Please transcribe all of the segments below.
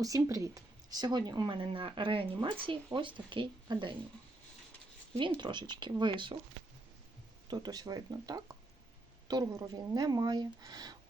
Усім привіт! Сьогодні у мене на реанімації ось такий аденіум. Він трошечки висох. Тут ось видно, так? Тургору він не має.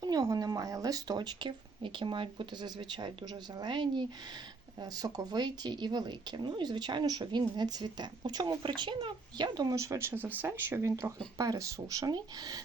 У нього немає листочків, які мають бути зазвичай дуже зелені, соковиті і великі. Ну і звичайно, що він не цвіте. У чому причина? Я думаю, швидше за все, що він трохи пересушений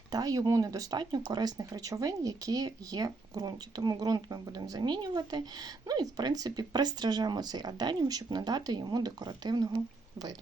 та йому недостатньо корисних речовин, які є в ґрунті. Тому ґрунт ми будемо замінювати. Ну і в принципі пристрижемо цей аденіум, щоб надати йому декоративного виду.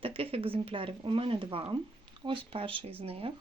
Таких екземплярів у мене два. Ось перший з них.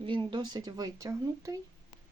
Він досить витягнутий,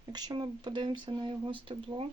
якщо ми подивимося на його стебло.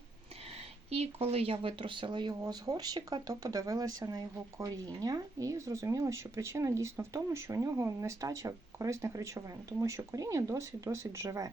І коли я витрусила його з горщика, то подивилася на його коріння і зрозуміла, що причина дійсно в тому, що у нього нестача корисних речовин, тому що коріння досить-досить живе.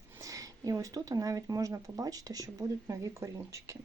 І ось тут навіть можна побачити, що будуть нові корінчики.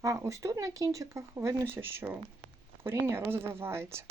А ось тут на кінчиках виднося, що коріння розвивається.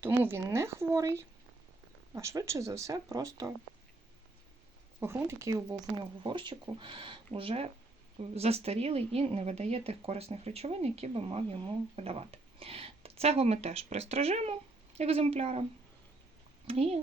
Тому він не хворий, а швидше за все, просто ґрунт, який був у нього в горщику, вже застарілий і не видає тих корисних речовин, які би мав йому видавати. Цього ми теж пристражимо екземпляра і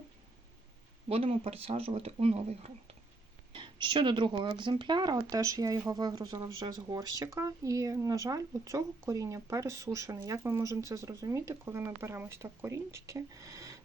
будемо пересаджувати у новий ґрунт. Щодо другого екземпляра, теж я його вигрузила вже з горщика, і, на жаль, у цього коріння пересушене. Як ми можемо це зрозуміти, коли ми беремо так корінчики,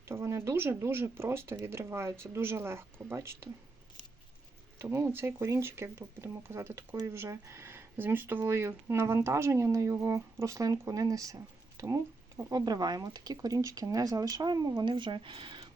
то вони дуже-дуже просто відриваються, дуже легко, бачите? Тому цей корінчик, як будемо казати, такої вже змістовою навантаження на його рослинку не несе. Тому обриваємо. Такі корінчики не залишаємо, вони вже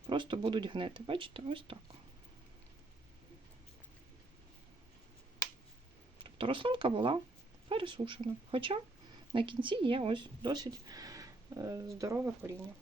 просто будуть гнити. Бачите, ось так. Тобто рослинка була пересушена. Хоча на кінці є ось досить е, здорове коріння.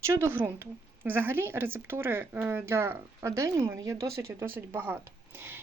Щодо ґрунту. Взагалі, рецептури е, для аденіму є досить і досить багато.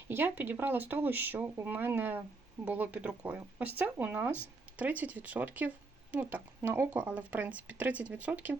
Я підібрала з того, що у мене було під рукою. Ось це у нас 30%, ну так, на око, але в принципі 30%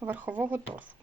верхового торфу.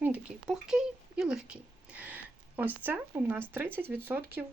Він такий пухкий і легкий. Ось це у нас 30%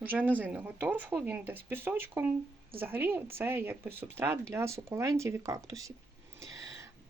вже низинного торфу, він десь пісочком. Взагалі, це якби субстрат для сукулентів і кактусів.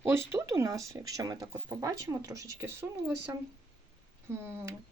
Ось тут у нас, якщо ми так от побачимо, трошечки сунулося,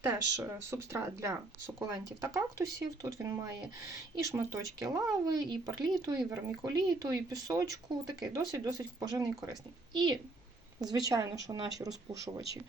теж субстрат для сукулентів та кактусів. Тут він має і шматочки лави, і перліту, і вермікуліту, і пісочку. Такий досить-досить поживний і корисний. І, звичайно, що наші розпушувачі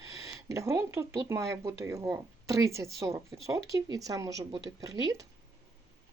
для ґрунту, тут має бути його 30-40%, і це може бути перліт,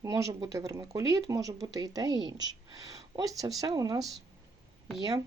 може бути вермикуліт, може бути і те, і інше. Ось це все у нас є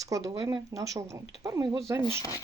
складовими нашого ґрунту. Тепер ми його замішаємо.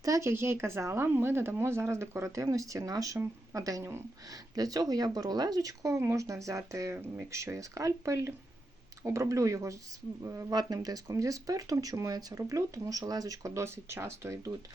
Так, як я і казала, ми додамо зараз декоративності нашим аденіумом. Для цього я беру лезочко, можна взяти, якщо є скальпель, оброблю його з ватним диском зі спиртом. Чому я це роблю? Тому що лезочко досить часто йдуть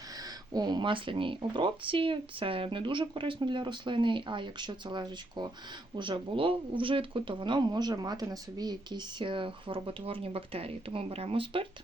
у масляній обробці. Це не дуже корисно для рослини, а якщо це лезочко вже було у вжитку, то воно може мати на собі якісь хвороботворні бактерії. Тому беремо спирт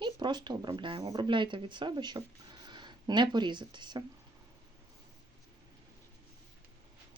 і просто обробляємо. Обробляйте від себе, щоб не порізатися.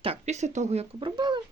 Так, після того, як обробили,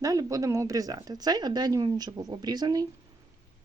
далі будемо обрізати. Цей аденіум вже був обрізаний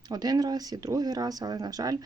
один раз і другий раз, але, на жаль,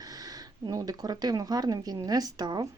ну, декоративно гарним він не став.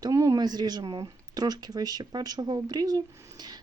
Тому ми зріжемо трошки вище першого обрізу.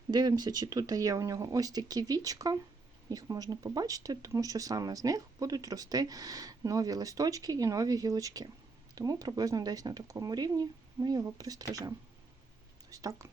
Дивимося, чи тут є у нього ось такі вічка. Їх можна побачити, тому що саме з них будуть рости нові листочки і нові гілочки. Тому приблизно десь на такому рівні ми його пристрижемо. Ось так.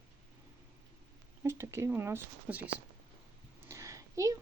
Ось такий у нас зріз. І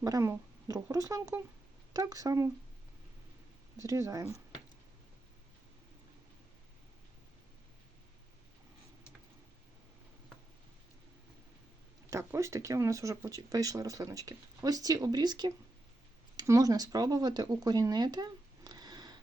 беремо другу рослинку, так само зрізаємо. Так, ось такі у нас вже вийшли рослиночки. Ось ці обрізки можна спробувати укорінити.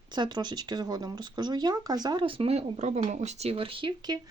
Це трошечки згодом розкажу як. А зараз ми обробимо ось ці верхівки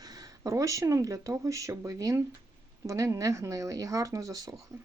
розчином для того, щоб він, вони не гнили і гарно засохли.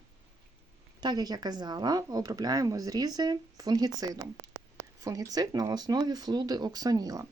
Так як я казала, обробляємо зрізи фунгіцидом. фунгіцид на основі флуди оксаніла.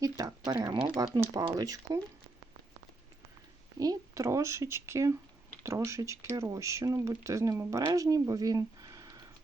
І так, беремо ватну паличку і трошечки, трошечки розчину. Будьте з ним обережні, бо він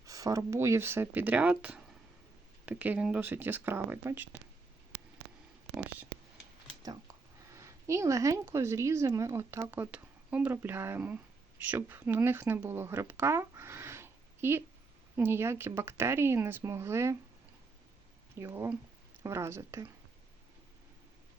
фарбує все підряд. Такий він досить яскравий, бачите? Ось. Так. І легенько зрізами отак от обробляємо, щоб на них не було грибка і ніякі бактерії не змогли його вразити.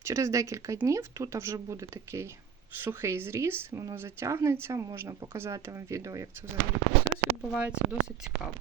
Через декілька днів тут вже буде такий сухий зріз, воно затягнеться, можна показати вам відео, як це взагалі процес відбувається, досить цікаво.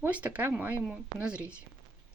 Ось таке маємо на зрізі.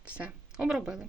Все, обробили.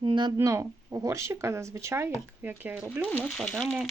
На дно горщика зазвичай, як, я і роблю, ми кладемо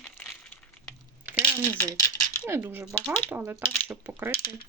керамзит. Не дуже багато, але так, щоб покрити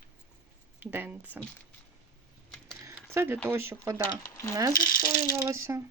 денцем. Це для того, щоб вода не застоювалася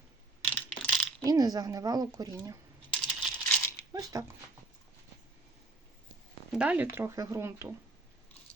і не загнивало коріння. Ось так. Далі трохи ґрунту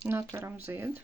на керамзит.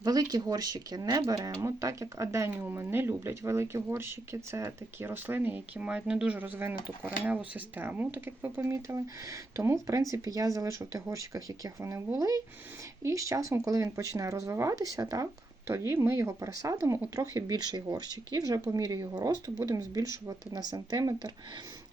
Великі горщики не беремо, так як аденіуми не люблять великі горщики. Це такі рослини, які мають не дуже розвинуту кореневу систему, так як ви помітили. Тому, в принципі, я залишу в тих горщиках, яких вони були. І з часом, коли він почне розвиватися, так, тоді ми його пересадимо у трохи більший горщик. І вже по мірі його росту будемо збільшувати на сантиметр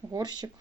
горщик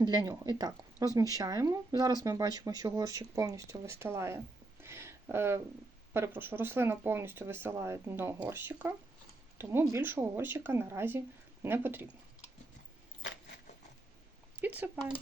для нього. І так, розміщаємо. Зараз ми бачимо, що горщик повністю вистилає. Перепрошую, рослина повністю висилає дно горщика, тому більшого горщика наразі не потрібно. Підсипаємо.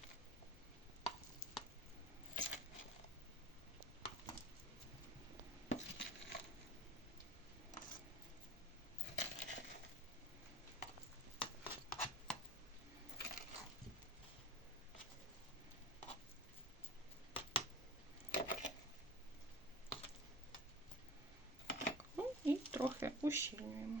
Ну і трохи ущільнюємо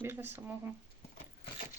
біля самого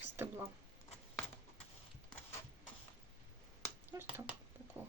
стебла. Ось так, по колу.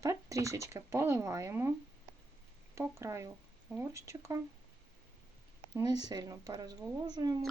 Тепер трішечки поливаємо по краю горщика, не сильно перезволожуємо.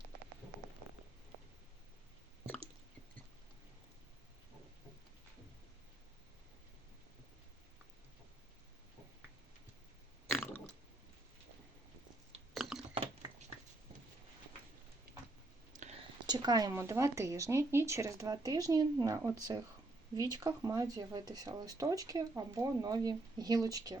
Чекаємо 2 тижні, і через 2 тижні на оцих вічках мають з'явитися листочки або нові гілочки,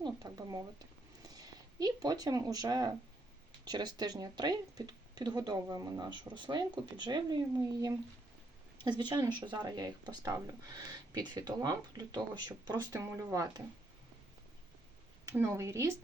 ну, так би мовити. І потім уже через тижня три під, підгодовуємо нашу рослинку, підживлюємо її. Звичайно, що зараз я їх поставлю під фітоламп для того, щоб простимулювати новий ріст.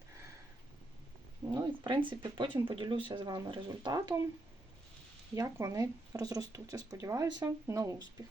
Ну і, в принципі, потім поділюся з вами результатом, як вони розростуться. Сподіваюся, на успіх.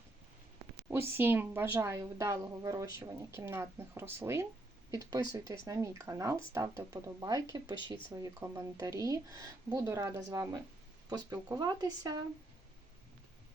Усім бажаю вдалого вирощування кімнатних рослин. Підписуйтесь на мій канал, ставте вподобайки, пишіть свої коментарі. Буду рада з вами поспілкуватися.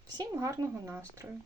Всім гарного настрою!